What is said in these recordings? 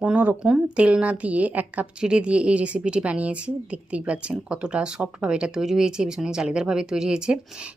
কোনো রকম তেল না দিয়ে এক কাপ চিড়ে দিয়ে এই রেসিপিটি বানিয়েছি। দেখতেই পাচ্ছেন কতটা সফটভাবে এটা তৈরি হয়েছে, ভীষণই জালিদারভাবে তৈরি হয়েছে।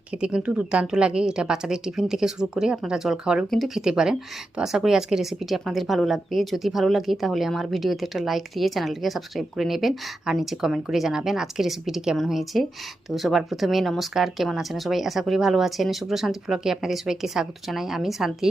খেতে কিন্তু দুর্দান্ত লাগে। এটা বাচ্চাদের টিফিন থেকে শুরু করে আপনারা জল খাওয়ারেও কিন্তু খেতে পারেন। তো আশা করি আজকে রেসিপিটি আপনাদের ভালো লাগবে। যদি ভালো লাগে তাহলে আমার ভিডিওতে একটা লাইক দিয়ে চ্যানেলটিকে সাবস্ক্রাইব করে নেবেন আর নিচে কমেন্ট করে জানাবেন আজকে রেসিপিটি কেমন হয়েছে। তো সবার প্রথমে নমস্কার, কেমন আছেন সবাই? আশা করি ভালো আছেন। শুভ্র শান্তি ফ্লকে আপনাদের সবাইকে স্বাগত জানাই। আমি শান্তি।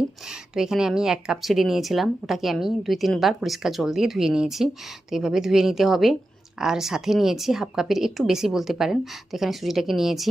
তো এখানে আমি এক কাপ ছিঁড়ে নিয়েছিলাম। ওটাকে আমি দুই তিনবার পরিষ্কার জল দিয়ে ধুয়ে নিয়েছি। তো এইভাবে ধুয়ে নিতে হবে। আর সাথে নিয়েছি হাফ কাপের একটু বেশি বলতে পারেন। তো এখানে সুজিটাকে নিয়েছি।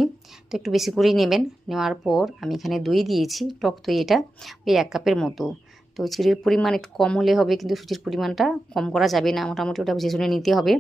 তো একটু বেশি করেই নেবেন। নেওয়ার পর আমি এখানে দই দিয়েছি, টক দই এটা, ওই এক কাপের মতো। তো চিড়ের পরিমাণ একটু কম হলে হবে, কিন্তু সুজির পরিমাণটা কম করা যাবে না। মোটামুটি ওটা বুঝে শুনে নিতে হবে।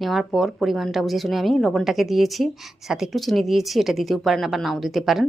নেওয়ার পর পরিমাণটা বুঝে শুনে আমি লবণটাকে দিয়েছি, সাথে একটু চিনি দিয়েছি, এটা দিতেও পারেন আবার নাও দিতে পারেন।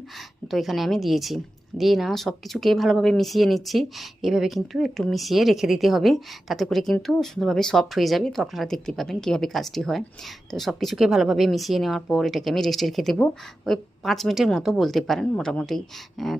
তো এখানে আমি দিয়েছি। দিয়ে না সব কিছুকে ভালোভাবে মিশিয়ে নিচ্ছি। এইভাবে কিন্তু একটু মিশিয়ে রেখে দিতে হবে। তাতে করে কিন্তু সুন্দরভাবে সফট হয়ে যাবে। তো আপনারা দেখতে পাবেন কীভাবে কাজটি হয়। তো সব কিছুকে ভালোভাবে মিশিয়ে নেওয়ার পর এটাকে আমি রেস্টে রেখে দেবো। ওই পাঁচ মিনিটের মতো বলতে পারেন। মোটামুটি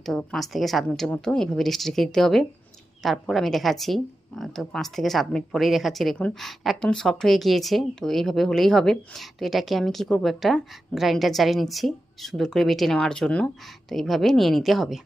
তো পাঁচ থেকে সাত মিনিটের মতো এইভাবে রেস্টে রেখে দিতে হবে। তারপর আমি দেখাচ্ছি তো পাঁচ থেকে সাত মিনিট পরেই দেখাচ্ছি, দেখুন, একদম সফট হয়ে গিয়েছে, তো এইভাবে হলেই হবে। তো এটাকে আমি কি করব, একটা গ্রাইন্ডার জারি নিচ্ছি, সুন্দর করে বেটে নেওয়ার জন্য, তো এইভাবে নিয়ে নিতে হবে।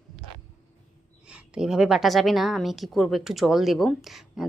তো এইভাবে বাটা যাবে না। আমি কি করব? একটু জল দেব।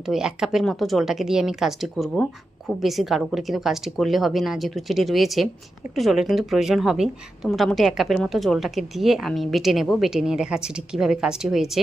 তো এক কাপের মতো জলটাকে দিয়ে আমি কাজটি করব। খুব বেশি গাঢ় করে কিন্তু কাজটি করলে হবে না। যেহেতু চিটি রয়েছে, একটু জলের কিন্তু প্রয়োজন হবে। তো মোটামুটি এক কাপের মতো জলটাকে দিয়ে আমি বেটে নেব। বেটে নিয়ে দেখাচ্ছি ঠিক কীভাবে কাজটি হয়েছে।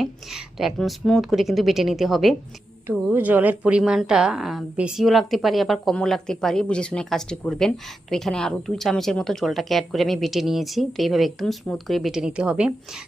তো একদম স্মুথ করে কিন্তু বেটে নিতে হবে। তো জলের পরিমাণটা বেশিও লাগতে পারে, আবার কমও লাগতে পারে, বুঝে শুনে কাজটি করবেন। তো এখানে আরও দুই চামচের মতো জলটাকে অ্যাড করে আমি বেটে নিয়েছি। তো এইভাবে একদম স্মুথ করে বেটে নিতে হবে।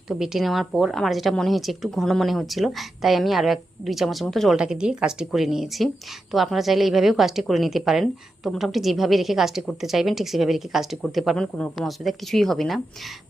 তো বেটে নেওয়ার পর আমার যেটা মনে হয়েছে, একটু ঘন মনে হচ্ছিল, তাই আমি আরও এক, দুই চামচের মতো জলটাকে দিয়ে কাজটি করে নিয়েছি। তো আপনারা চাইলে এইভাবেও কাজটি করে নিতে পারেন। তো মোটামুটি যেভাবে রেখে কাজটি করতে চাইবেন, ঠিক সেভাবে রেখে কাজটি করতে পারবেন, কোনো রকম অসুবিধা কিছুই হবে না।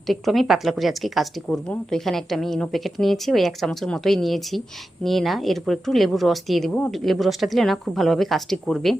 তো একটু আমি পাতলা করে আজকে কাজটি করব। তো এখানে একটা আমি ইনো প্যাকেট নিয়েছি, ওই এক চামচের মতোই নিয়েছি। নিয়ে না, এর উপর একটু লেবুর রস দিয়ে দেবো। লেবু রসটা দিলে না খুব ভালোভাবে কাজটি করবে।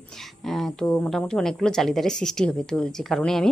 তো মোটামুটি অনেকগুলো জালিদারের সৃষ্টি হবে। তো যে কারণে আমি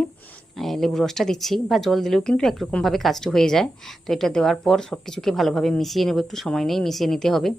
লেবু রসটা দিচ্ছি বা জল দিলেও কিন্তু একরকমভাবে কাজটি হয়ে যায়। তো এটা দেওয়ার পর সব কিছুকে ভালোভাবে মিশিয়ে নেব। একটু সময় নেই, মিশিয়ে নিতে হবে।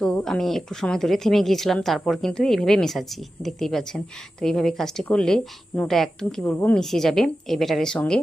তো আমি একটু সময় ধরে থেমে গিয়েছিলাম, তারপর কিন্তু এইভাবে মেশাচ্ছি। দেখতেই পাচ্ছেন। তো এইভাবে কাজটি করলে নোটা একদম কি বলব মিশিয়ে যাবে। এই ব্যাটারের সঙ্গে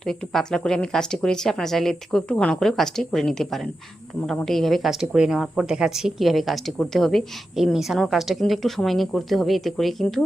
তো একটু পাতলা করে আমি কাজটি করেছি। আপনারা চাইলে এর থেকেও একটু ঘন করেও কাজটি করে নিতে পারেন। তো মোটামুটি এইভাবে কাজটি করে নেওয়ার পর দেখাচ্ছি কীভাবে কাজটি করতে হবে। এই মেশানোর কাজটা কিন্তু একটু সময় নিয়ে করতে হবে। এতে করে কিন্তু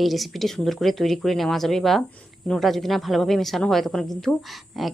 এই রেসিপিটি সুন্দর করে তৈরি করে নেওয়া যাবে বা নোটা যদি না ভালোভাবে মেশানো হয় তখন কিন্তু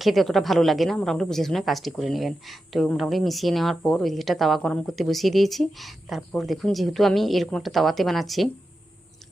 খেতে অতটা ভালো লাগে না। মোটামুটি বুঝে শুনে কাজটি করে নেবেন। তো মোটামুটি মিশিয়ে নেওয়ার পর ওই দিকটা তাওয়া গরম করতে বসিয়ে দিয়েছি। তারপর দেখুন, যেহেতু আমি এরকম একটা তাওয়াতে বানাচ্ছি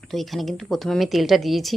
তো এখানে কিন্তু প্রথমে আমি তেলটা দিয়েছি।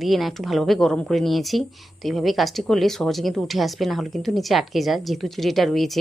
দিয়ে না একটু ভালোভাবে গরম করে নিয়েছি। তো এইভাবে কাজটি করলে সহজে কিন্তু উঠে আসবে, না হলে কিন্তু নিচে আটকে যায়, যেহেতু চিড়িটা রয়েছে।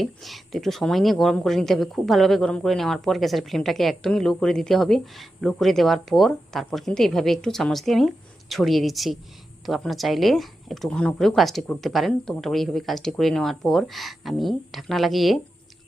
তো একটু সময় নিয়ে গরম করে নিতে হবে। খুব ভালোভাবে গরম করে নেওয়ার পর গ্যাসের ফ্লেমটাকে একদমই লো করে দিতে হবে। লো করে দেওয়ার পর তারপর কিন্তু এইভাবে একটু চামচ দিয়ে আমি ছড়িয়ে দিচ্ছি। তো আপনারা চাইলে একটু ঘন করেও কাজটি করতে পারেন। তো মোটামুটি এইভাবে কাজটি করে নেওয়ার পর আমি ঢাকনা লাগিয়ে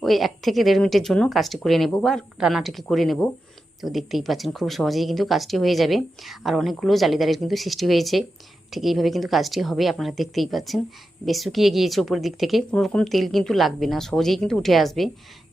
ওই এক থেকে দেড় মিনিটের জন্য কাজটি করে নেব বা রান্নাটিকে করে নেব। তো দেখতেই পাচ্ছেন, খুব সহজেই কিন্তু কাজটি হয়ে যাবে। আর অনেকগুলো জালিদারের কিন্তু সৃষ্টি হয়েছে। ঠিক এইভাবে কিন্তু কাজটি হবে, আপনারা দেখতেই পাচ্ছেন। বেশ শুকিয়ে গিয়েছে উপর দিক থেকে, কোনোরকম তেল কিন্তু লাগবে না, সহজেই কিন্তু উঠে আসবে।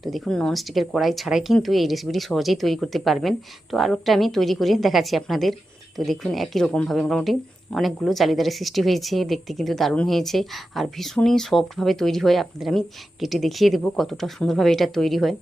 তো দেখুন ননস্টিকের কড়াই ছাড়াই কিন্তু এই রেসিপিটি সহজেই তৈরি করতে পারবেন। তো আরও একটা আমি তৈরি করে দেখাচ্ছি আপনাদের। তো দেখুন একই রকমভাবে মোটামুটি অনেকগুলো জালিদারের সৃষ্টি হয়েছে, দেখতে কিন্তু দারুণ হয়েছে। আর ভীষণই সফটভাবে তৈরি হয়। আপনাদের আমি কেটে দেখিয়ে দেবো কতটা সুন্দরভাবে এটা তৈরি হয়।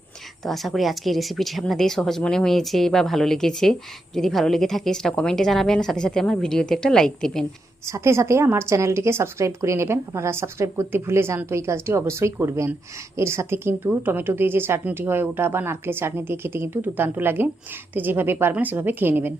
তো আশা করি আজকে এই রেসিপিটি আপনাদের সহজ মনে হয়েছে বা ভালো লেগেছে। যদি ভালো লেগে থাকে সেটা কমেন্টে জানাবেন সাথে সাথে আমার ভিডিওতে একটা লাইক দেবেন। সাথে সাথে আমার চ্যানেলটিকে সাবস্ক্রাইব করে নেবেন। আপনারা সাবস্ক্রাইব করতে ভুলে যান তো এই কাজটি অবশ্যই করবেন। এর সাথে কিন্তু টমেটো দিয়ে যে চাটনিটি হয় ওটা বা নারকেলের চাটনি দিয়ে খেতে কিন্তু দুর্দান্ত লাগে। তো যেভাবে পারবেন সেভাবে খেয়ে নেবেন।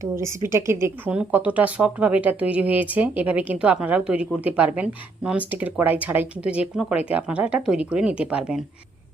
তো রেসিপিটাকে দেখুন, কতটা সফটভাবে এটা তৈরি হয়েছে। এভাবে কিন্তু আপনারাও তৈরি করতে পারবেন। ননস্টিকের কড়াই ছাড়াই কিন্তু যে কোনো কড়াইতে আপনারা এটা তৈরি করে নিতে পারবেন।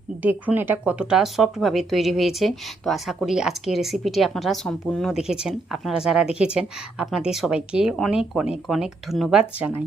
দেখুন এটা কতটা সফটভাবে তৈরি হয়েছে। তো আশা করি আজকে রেসিপিটি আপনারা সম্পূর্ণ দেখেছেন। আপনারা যারা দেখেছেন, আপনাদের সবাইকে অনেক অনেক অনেক ধন্যবাদ জানাই।